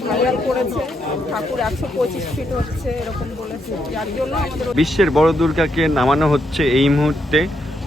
প্রতিমাটা করেছে। ঠাকুর একশো পঁচিশ ফিট হচ্ছে এরকম বলেছে। যার জন্য আমাদের বিশ্বের বড় দুর্গাকে নামানো হচ্ছে এই মুহূর্তে।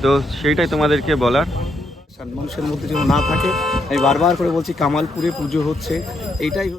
তো সেইটাই তোমাদেরকে বলার। মানুষের মধ্যে যেন না থাকে আমি বারবার করে বলছি কামালপুরে পুজো হচ্ছে। এইটাই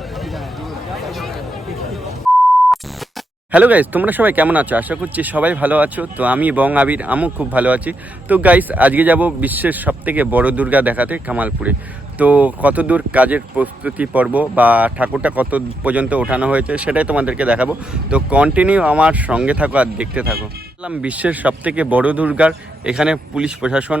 হ্যালো গাইস তোমরা সবাই কেমন আছো? আশা করছি সবাই ভালো আছো। তো আমি এবং আবির, আমিও খুব ভালো আছি। তো গাইস আজকে যাব বিশ্বের সব থেকে বড় দুর্গা দেখাতে কামালপুরে। তো কত দূর কাজের প্রস্তুতি পর্ব বা ঠাকুরটা কত পর্যন্ত ওঠানো হয়েছে সেটাই তোমাদেরকে দেখাবো। তো কন্টিনিউ আমার সঙ্গে থাকো আর দেখতে থাকো। বললাম, বিশ্বের সব থেকে বড় দুর্গার এখানে পুলিশ প্রশাসন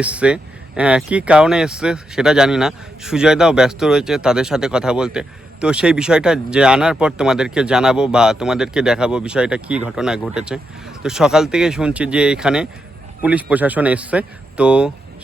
এসছে। কী কারণে এসছে সেটা জানি না। সুজয়দাও ব্যস্ত রয়েছে তাদের সাথে কথা বলতে। তো সেই বিষয়টা জানার পর তোমাদেরকে জানাব বা তোমাদেরকে দেখাবো বিষয়টা কি ঘটনা ঘটেছে। তো সকাল থেকে শুনছি যে এখানে পুলিশ প্রশাসন এসছে। তো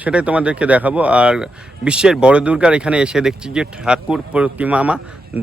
সেটাই তোমাদেরকে দেখাবো। আর বিশ্বের বড় দুর্গার এখানে এসে দেখছি যে ঠাকুর প্রতিমামা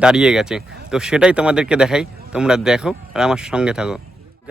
দাঁড়িয়ে গেছে। তো সেটাই তোমাদেরকে দেখাই। তোমরা দেখো আর আমার সঙ্গে থাকো।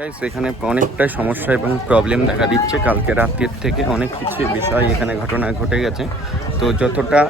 গাইস এখানে অনেকটাই সমস্যা এবং প্রবলেম দেখা দিচ্ছে। কালকে রাতের থেকে অনেক কিছু বিষয় এখানে ঘটনা ঘটে গেছে। তো যতটা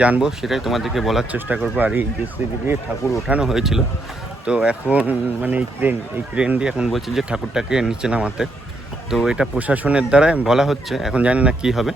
জানব সেটাই তোমাদেরকে বলার চেষ্টা করব। আর এই জেসিবি দিয়ে ঠাকুর ওঠানো হয়েছিল। তো এখন মানে এই ক্রেন এই ক্রেন দিয়ে এখন বলছে যে ঠাকুরটাকে নিচে নামাতে। তো এটা প্রশাসনের দ্বারাই বলা হচ্ছে। এখন জানি না কি হবে।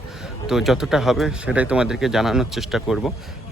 তো যতটা হবে সেটাই তোমাদেরকে জানানোর চেষ্টা করব।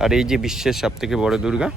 আর এই যে বিশ্বের সব থেকে বড় দুর্গা,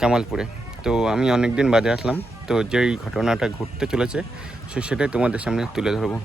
কামালপুরে। তো আমি অনেক দিন বাদে আসলাম। তো যেই ঘটনাটা ঘটতে চলেছে, সে সেটাই তোমাদের সামনে তুলে ধরবো।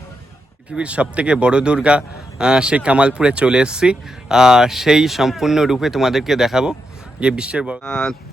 পৃথিবীর সব থেকে বড় দুর্গা সেই কামালপুরে চলে এসেছি। আর সেই সম্পূর্ণ রূপে তোমাদেরকে দেখাবো যে বিশ্বের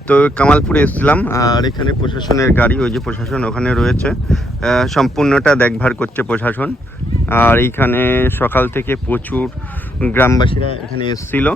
তো কামালপুরে এসেছিলাম, আর এখানে প্রশাসনের গাড়ি, ওই যে প্রশাসন ওখানে রয়েছে। সম্পূর্ণটা দেখভার করছে প্রশাসন। আর এইখানে সকাল থেকে প্রচুর গ্রামবাসীরা এখানে এসেছিল।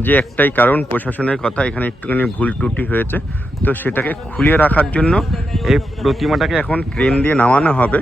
যে একটাই কারণ, প্রশাসনের কথা, এখানে একটুখানি ভুল ত্রুটি হয়েছে। তো সেটাকে খুলিয়ে রাখার জন্য এই প্রতিমাটাকে এখন ক্রেন দিয়ে নামানো হবে।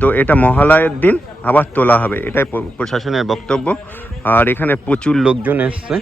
তো এটা মহালয়ের দিন, আবার তোলা হবে। এটাই প্রশাসনের বক্তব্য। আর এখানে প্রচুর লোকজন এসছে।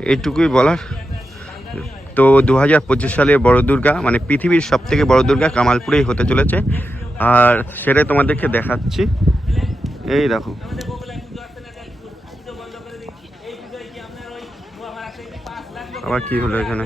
এইটুকুই বলার। তো দু হাজার পঁচিশ সালের বড় দুর্গা মানে পৃথিবীর সব থেকে বড় দুর্গা কামালপুরেই হতে চলেছে। আর সেটাই তোমাদেরকে দেখাচ্ছি। এই দেখো। আবার কি হলো এখানে?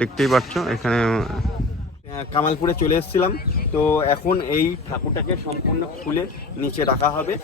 দেখতেই পাচ্ছ, এখানে কামালপুরে চলে এসেছিলাম। তো এখন এই ঠাকুরটাকে সম্পূর্ণ খুলে নিচে রাখা হবে।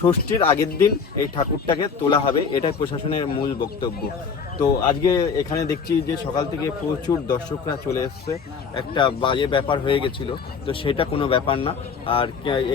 ষষ্ঠীর আগের দিন এই ঠাকুরটাকে তোলা হবে। এটাই প্রশাসনের মূল বক্তব্য। তো আজকে এখানে দেখছি যে সকাল থেকে প্রচুর দর্শকরা চলে এসছে। একটা বাজে ব্যাপার হয়ে গেছিল। তো সেটা কোনো ব্যাপার না। আর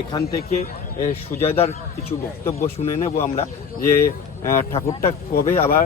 এখান থেকে সুজয়দার কিছু বক্তব্য শুনে নেব আমরা যে ঠাকুরটা কবে আবার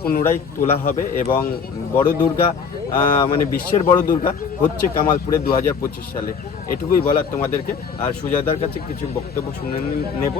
পুনরায় তোলা হবে এবং বড় দুর্গা মানে বিশ্বের বড় দুর্গা হচ্ছে কামালপুরে দু হাজার পঁচিশ সালে। এটুকুই বলার তোমাদেরকে। আর সুজয়দার কাছে কিছু বক্তব্য শুনে নেব।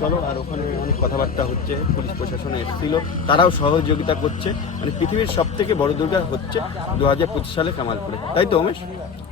চলো, আর ওখানে অনেক কথাবার্তা হচ্ছে, পুলিশ প্রশাসন এসেছিল, তারাও সহযোগিতা করছে। মানে পৃথিবীর সব থেকে বড় দুর্গা হচ্ছে দু হাজার পঁচিশ সালে কামালপুরে। তাই তো, উমেশ?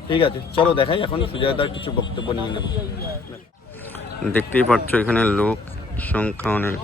ঠিক আছে, চলো দেখাই, এখন সুজয়দার কিছু বক্তব্য নিয়ে নেব। দেখতেই পাচ্ছ এখানে লোক, সংখ্যা অনেক।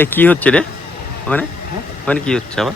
এ কি হচ্ছে রে? ওখানে? ওখানে কি হচ্ছে আবার?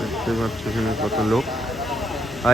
দেখতে পাচ্ছ এখানে কত লোক।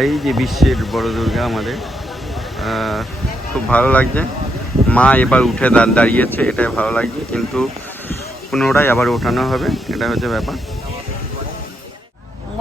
এই যে বিশ্বের বড় দুর্গা আমাদের খুব ভালো লাগছে। মা এবার উঠে দাঁড়িয়েছে এটাই ভালো লাগছে কিন্তু পুনরায় আবার ওঠানো হবে এটা হচ্ছে ব্যাপার।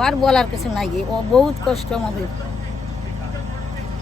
আর বলার কিছু নাই ও বহুত কষ্ট আমাদের।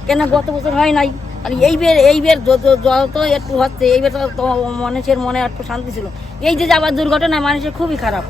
কেন গত বছর হয় নাই? আর এইবার এইবার যত যত একটু হচ্ছে এইবার তো মানুষের মনে একটু শান্তি ছিল। এই যে যাবার দুর্ঘটনা মানুষের খুবই খারাপ।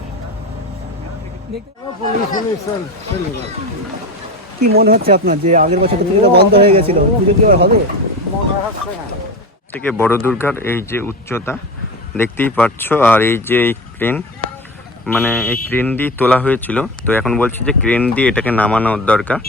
কি মনে হচ্ছে আপনার যে আগের বছর তো পুজোটা বন্ধ হয়ে গেছিল? পুজো কি হবে? থেকে বড় দুর্গার এই যে উচ্চতা দেখতেই পাচ্ছ আর এই যে এই ক্রেন মানে এই ক্রেন দিয়ে তোলা হয়েছিল। তো এখন বলছি যে ক্রেন দিয়ে এটাকে নামানোর দরকার।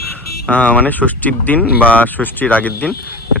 মানে ষষ্ঠীর দিন বা ষষ্ঠীর আগের দিন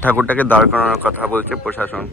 ঠাকুরটাকে দাঁড় করানোর কথা বলছে প্রশাসন।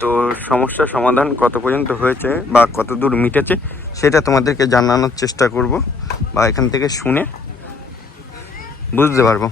তো সমস্যার সমাধান কত পর্যন্ত হয়েছে বা কত দূর মিটেছে সেটা তোমাদেরকে জানানোর চেষ্টা করব বা এখান থেকে শুনে বুঝতে পারব।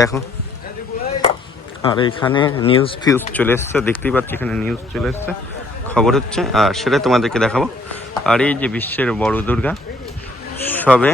দেখো। আর এখানে নিউজ ফিউজ চলে এসছে, দেখতেই পাচ্ছি এখানে নিউজ চলে এসছে, খবর হচ্ছে, আর সেটা তোমাদেরকে দেখাবো। আর এই যে বিশ্বের বড় দুর্গা, সবে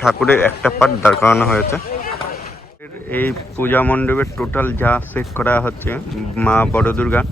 ঠাকুরের একটা পার্ট দাঁড় করানো হয়েছে। এই পূজা মণ্ডপের টোটাল যা সেট করা হচ্ছে মা বড় দুর্গা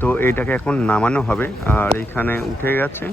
তো এইটাকে এখন নামানো হবে। আর এখানে উঠে গেছে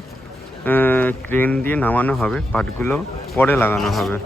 ক্রেন দিয়ে নামানো হবে পাটগুলো পরে লাগানো হবে।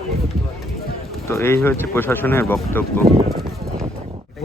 তো এই হচ্ছে প্রশাসনের বক্তব্য।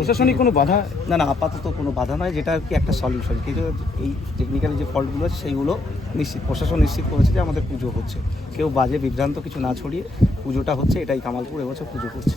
প্রশাসনিক কোনো বাধা না না আপাতত কোনো বাধা নয় যেটা আর কি একটা সলিউশন কিন্তু এই টেকনিক্যাল যে ফল্টগুলো আছে সেইগুলো নিশ্চিত প্রশাসন নিশ্চিত করেছে যে আমাদের পুজো হচ্ছে। কেউ বাজে বিভ্রান্ত কিছু না ছড়িয়ে পুজোটা হচ্ছে এটাই কামালপুর এবছর পুজো করছে।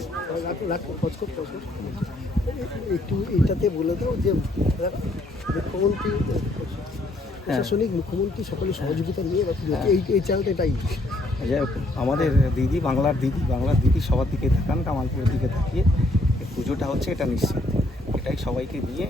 একটু এইটাতে বলে দাও যে মুখ্যমন্ত্রী প্রশাসনিক মুখ্যমন্ত্রী সকলের সহযোগিতা নিয়ে। এই এই চ্যানেলটা এটাই। আমাদের দিদি বাংলার দিদি বাংলার দিদি সবার দিকে তাকান কামালপুরের দিকে তাকিয়ে। এই পুজোটা হচ্ছে এটা নিশ্চিত। এটাই সবাইকে নিয়ে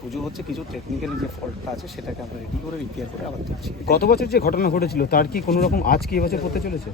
পুজো হচ্ছে কিছু টেকনিক্যালি যে ফল্টটা আছে সেটাকে আমরা রেডি করে রিপেয়ার করে আবার দিচ্ছি। গত বছর যে ঘটনা ঘটেছিল তার কি কোনো রকম আজ কি এবছর করতে চলেছে?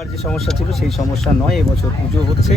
আর যে সমস্যা ছিল সেই সমস্যা নয় এবছর পুজো হচ্ছে।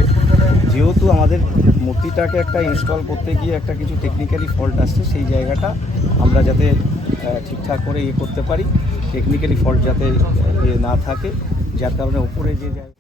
যেহেতু আমাদের মূর্তিটাকে একটা ইনস্টল করতে গিয়ে একটা কিছু টেকনিক্যালি ফল্ট আসছে সেই জায়গাটা আমরা যাতে ঠিকঠাক করে ইয়ে করতে পারি টেকনিক্যালি ফল্ট যাতে ইয়ে না থাকে যার কারণে উপরে যে জায়গা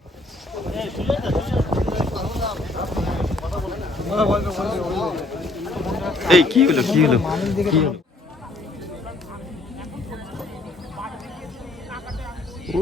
এই, কি হলো কি হলো?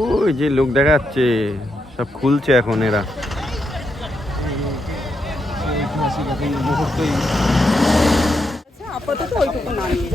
ওই যে লোক দেখা যাচ্ছে সব খুলছে এখন এরা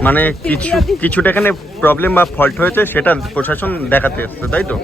মানে কিছু, কিছুটা এখানে প্রবলেম বা ফল্ট হয়েছে, সেটা প্রশাসন দেখাতে এসছে, তাই তো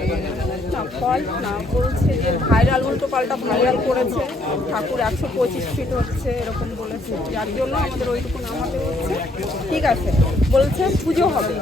ফল্ট না বলছে যে ভাইরাল উল্টো পাল্টা ভাইরাল করেছে। ঠাকুর একশো পঁচিশ ফিট হচ্ছে এরকম বলেছে। যার জন্য আমাদের ওইটুকু নামাতে হচ্ছে। ঠিক আছে বলছে পুজো হবে।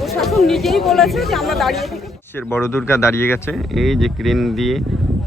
প্রশাসন নিজেই বলেছে যে আমরা দাঁড়িয়ে থেকে বিশ্বের বড় দুর্গা দাঁড়িয়ে গেছে। এই যে ক্রেন দিয়ে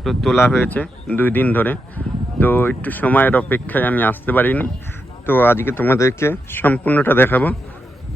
তো তোলা হয়েছে দুই দিন ধরে। তো একটু সময়ের অপেক্ষায় আমি আসতে পারিনি। তো আজকে তোমাদেরকে সম্পূর্ণটা দেখাবো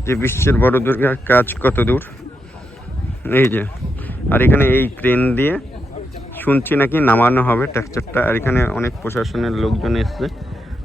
যে বিশ্বের বড় দুর্গার কাজ কত দূর। এই যে আর এখানে এই ক্রেন দিয়ে শুনছি নাকি নামানো হবে ট্যাকচারটা আর এখানে অনেক প্রশাসনের লোকজন এসছে।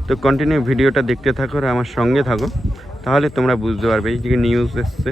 তো কন্টিনিউ ভিডিওটা দেখতে থাকো আর আমার সঙ্গে থাকো। তাহলে তোমরা বুঝতে পারবে এই যে নিউজ এসছে।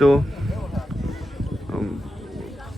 তো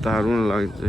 দারুণ লাগছে।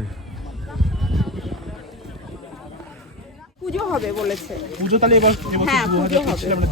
পুজো হবে বলেছে। পুজো তাহলে এবার হ্যাঁ পুজো হবে। হ্যাঁ,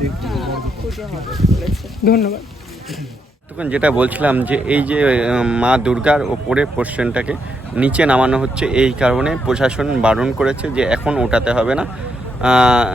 পুজো হবে বলেছে। ধন্যবাদ। তখন যেটা বলছিলাম যে এই যে মা দুর্গার ওপরে পোর্শনটাকে নিচে নামানো হচ্ছে, এই কারণে প্রশাসন বারণ করেছে যে এখন ওঠাতে হবে না।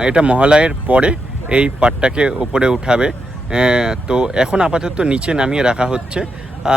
এটা মহালয়ের পরে এই পাটটাকে ওপরে উঠাবে। তো এখন আপাতত নিচে নামিয়ে রাখা হচ্ছে।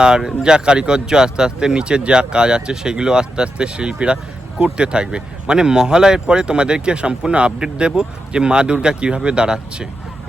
আর যা কারিকর্য আস্তে আস্তে নিচের যা কাজ আছে, সেগুলো আস্তে আস্তে শিল্পীরা করতে থাকবে। মানে মহালয়ের পরে তোমাদেরকে সম্পূর্ণ আপডেট দেব যে মা দুর্গা কীভাবে দাঁড়াচ্ছে।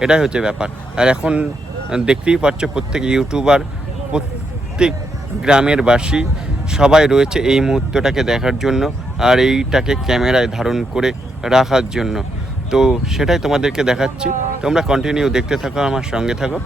এটাই হচ্ছে ব্যাপার। আর এখন দেখতেই পাচ্ছ প্রত্যেক ইউটিউবার, প্রত্যেক গ্রামের বাসী, সবাই রয়েছে এই মুহূর্তটাকে দেখার জন্য আর এইটাকে ক্যামেরায় ধারণ করে রাখার জন্য। তো সেটাই তোমাদেরকে দেখাচ্ছি। তোমরা কন্টিনিউ দেখতে থাকো, আমার সঙ্গে থাকো।